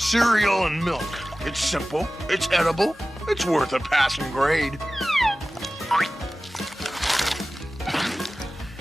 Cereal and milk. It's simple, it's edible, it's worth a passing grade.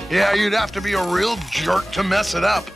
Yeah, you'd have to be a real jerk to mess it up.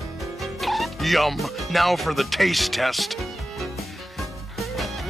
Yum. Now for the taste test.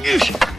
Eesh.